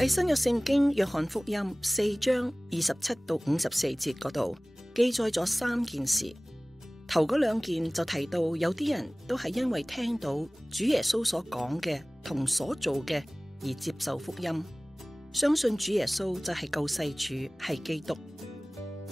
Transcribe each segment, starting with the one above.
喺新约圣经约翰福音四章二十七到五十四节嗰度记载咗三件事。头嗰两件就提到有啲人都系因为听到主耶稣所讲嘅同所做嘅而接受福音，相信主耶稣就系救世主，系基督。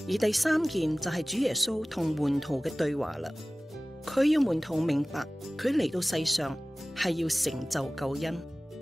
而第三件就系主耶稣同门徒嘅对话啦。佢要门徒明白，佢嚟到世上系要成就救恩，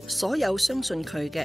所有相信佢嘅。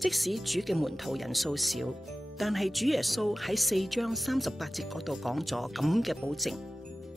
即使主嘅门徒人数少，但系主耶稣喺四章三十八节嗰度讲咗咁嘅保证。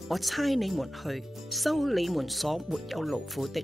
我差你们去收你们所没有劳苦的，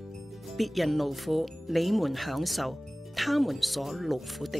别人劳苦你们享受他们所劳苦的，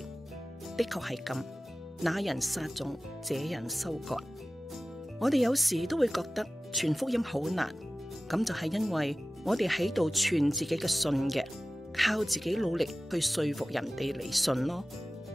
的确系咁。那人杀种，这人收割。我哋有时都会觉得传福音好难，咁就系因为我哋喺度传自己嘅信嘅。靠自己努力去说服人哋嚟信咯，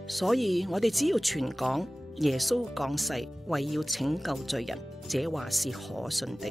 所以我哋只要全讲耶稣降世为要拯救罪人，这话是可信的。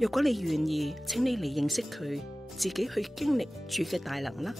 若果你愿意，请你嚟认识佢，自己去经历主嘅大能啦。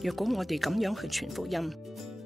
若果我哋咁样去传福音，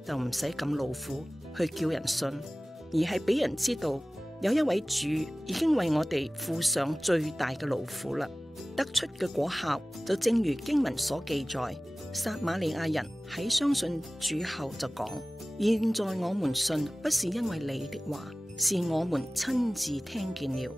就唔使咁劳苦去叫人信，而系俾人知道有一位主已经为我哋付上最大嘅劳苦啦。得出嘅果效就正如经文所记载，撒玛利亚人喺相信主后就讲：现在我们信不是因为你的话，是我们亲自听见了，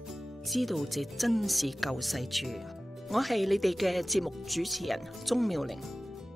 知道这真是救世主。我系你哋嘅节目主持人钟妙玲，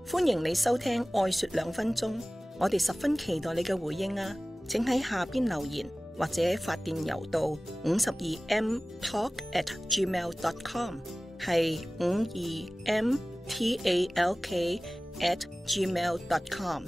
欢迎你收听《爱说两分钟》，我哋十分期待你嘅回应啊！请喺下边留言或者发电邮到五十二 m talk at gmail dot com。系五二 m t a l k at gmail dot com。